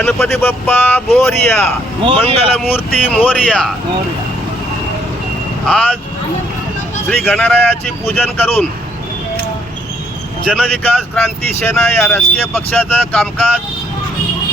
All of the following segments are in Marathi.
गणपती बाप्पा मोरिया. मंगलमूर्ती मोरिया. आज श्री गणरायाची पूजन करून जनविकास क्रांती सेना या राजकीय पक्षाचं कामकाज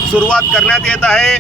सुरुवात करण्यात येत आहे.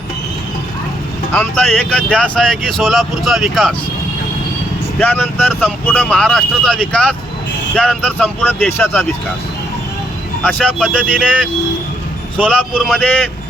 आमचा एकच ध्यास आहे की सोलापूरचा विकास त्यानंतर संपूर्ण महाराष्ट्राचा विकास त्यानंतर संपूर्ण देशाचा विकास. अशा पद्धतीने सोलापूरमध्ये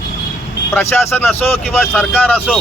प्रशासन असो किंवा सरकार असो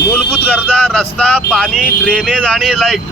मूलभूत गरजा रस्ता पाणी ड्रेनेज आणि लाइट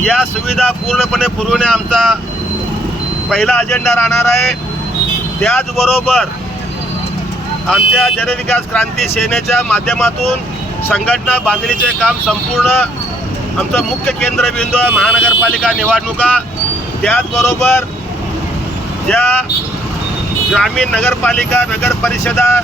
या सुविधा पूर्णपणे पुरवणे आमचा पहिला अजेंडा राहणार आहे. त्याचबरोबर आमच्या जनविकास क्रांती सेनेच्या माध्यमातून संघटना बांधणीचे काम संपूर्ण आमचं मुख्य केंद्रबिंदू आहे महानगरपालिका निवडणुका. त्याचबरोबर ज्या ग्रामीण नगरपालिका नगर परिषदा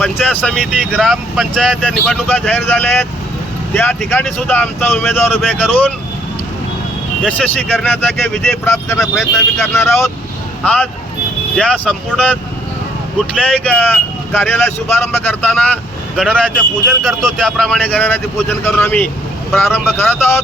पंचायत समिती ग्रामपंचायत या निवडणुका जाहीर झाल्या आहेत. त्या ठिकाणी सुद्धा आमचा उमेदवार उभे करून यशस्वी करण्याचा काही विजय प्राप्त करण्याचा प्रयत्न आम्ही करणार आहोत. आज या संपूर्ण कुठल्याही ग- कार्याला शुभारंभ करताना गणरायाचे पूजन करतो. त्याप्रमाणे गणरायाचे पूजन करून आम्ही प्रारंभ करत आहोत.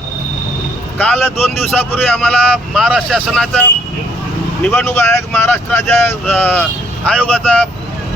काल दोन दिवसापूर्वी आम्हाला महाराष्ट्र शासनाचं निवडणूक आयोग महाराष्ट्र राज्य आयोगाचा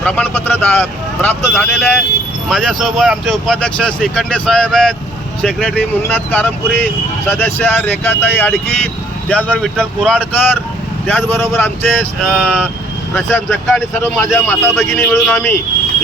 प्रमाणपत्र धा प्राप्त झालेलं आहे. माझ्यासोबत आमचे उपाध्यक्ष श्रीखंडे साहेब आहेत. सेक्रेटरी मुन्नाथ कारमपुरी सदस्य रेखाताई आडकी त्याचबरोबर विठ्ठल कुराडकर त्याचबरोबर आमचे प्रशांत जक्का आणि सर्व माझ्या माता भगिनी मिळून आम्ही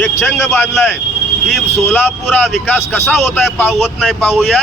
एक चंग आहे की सोलापूर हा विकास कसा होत आहे पाहू होत नाही पाहूया.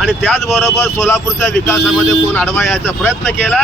आणि त्याचबरोबर सोलापूरच्या विकासामध्ये कोण आडवा यायचा प्रयत्न केला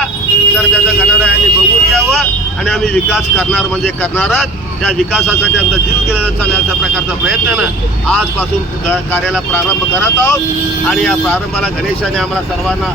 तर त्याचं गणरायाने बघून यावं आणि आम्ही विकास करणार म्हणजे करणारच. त्या विकासासाठी आमचा जीव गेलेला चालेल अशा प्रकारचा प्रयत्न ना. आजपासून कार्याला प्रारंभ करत आहोत. आणि या प्रारंभाला गणेशाने आम्हाला सर्वांना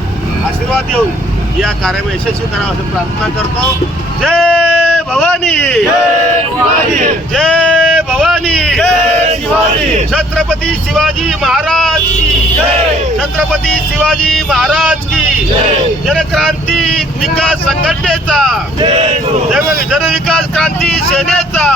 आशीर्वाद देऊन या कार्यामध्ये यशस्वी करावं असं प्रार्थना करतो. जय भवानी! जय भवानी! छत्रपती शिवाजी महाराज की छत्रपती शिवाजी महाराज की. जनक्रांती विकास संघटनेचा. जन- जनविकास क्रांती सेनेचा.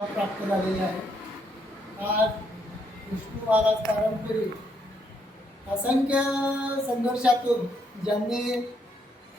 प्राप्त आहे. आज विष्णू महाराज पारंपरिक असंख्य संघर्षातून ज्यांनी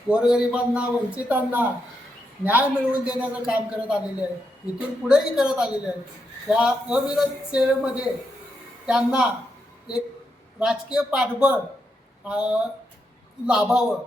गोरगरिबांना वंचितांना न्याय मिळवून देण्याचं काम करत आलेले आहे इथून पुढेही करत आलेले आहे त्या अविरत सेवेमध्ये त्यांना एक राजकीय पाठबळ लाभावं.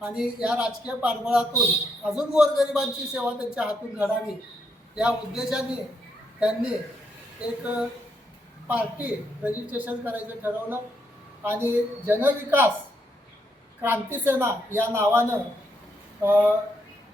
आणि या राजकीय पाठबळातून अजून गोरगरिबांची सेवा त्यांच्या हातून घडावी या उद्देशाने त्यांनी एक पार्टी रजिस्ट्रेशन करायचं ठरवलं. आणि जनविकास क्रांतीसेना या नावानं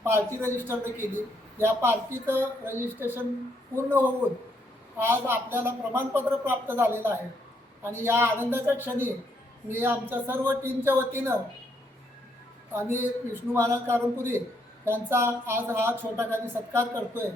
पार्टी रजिस्टर केली. या पार्टीचं रजिस्ट्रेशन पूर्ण होऊन आज आपल्याला प्रमाणपत्र प्राप्त झालेलं आहे. आणि या आनंदाच्या क्षणी मी आमच्या सर्व टीमच्या वतीनं आम्ही विष्णू महाराज कारंपुरी यांचा आज हा छोटाखानी सत्कार करतोय.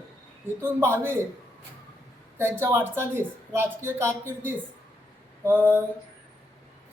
इथून भावी त्यांच्या वाटचालीस राजकीय कारकिर्दीस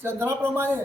चंद्राप्रमाणे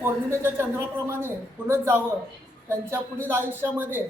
पौर्णिमेच्या चंद्राप्रमाणे फुलत जावं. त्यांच्या पुढील आयुष्यामध्ये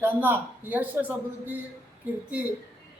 त्यांना यश समृद्धी कीर्ती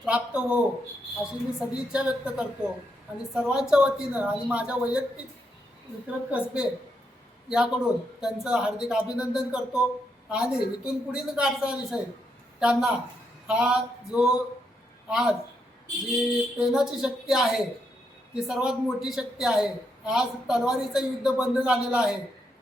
प्राप्त हो अशी मी सदिच्छा व्यक्त करतो. आणि सर्वांच्या वतीनं आणि माझ्या वैयक्तिक विक्रम कसबे याकडून त्यांचं हार्दिक अभिनंदन करतो. आणि इथून पुढील काढचा विषय त्यांना हा जो आज जी पेनाची शक्ती आहे ती सर्वात मोठी शक्ती आहे. आज तलवारीचं युद्ध बंद झालेलं आहे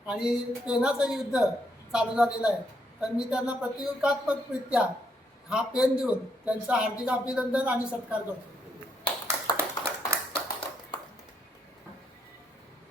आणि पेनाचं युद्ध चालू झालेलं आहे. तर मी त्यांना प्रतिकात्मकरित्या हा पेन देऊन त्यांचं हार्दिक अभिनंदन आणि सत्कार करतो तुम्हाला साहेब